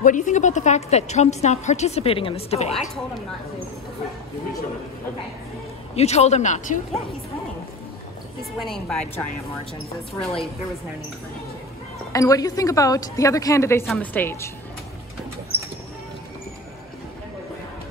What do you think about the fact that Trump's not participating in this Oh, debate? I told him not to. Okay. you told him not to? Yeah, he's winning. He's winning by giant margins. It's really, there was no need for him to. And what do you think about the other candidates on the stage?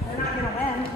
They're not going to win.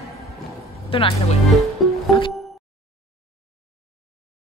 They're not going to win. Okay.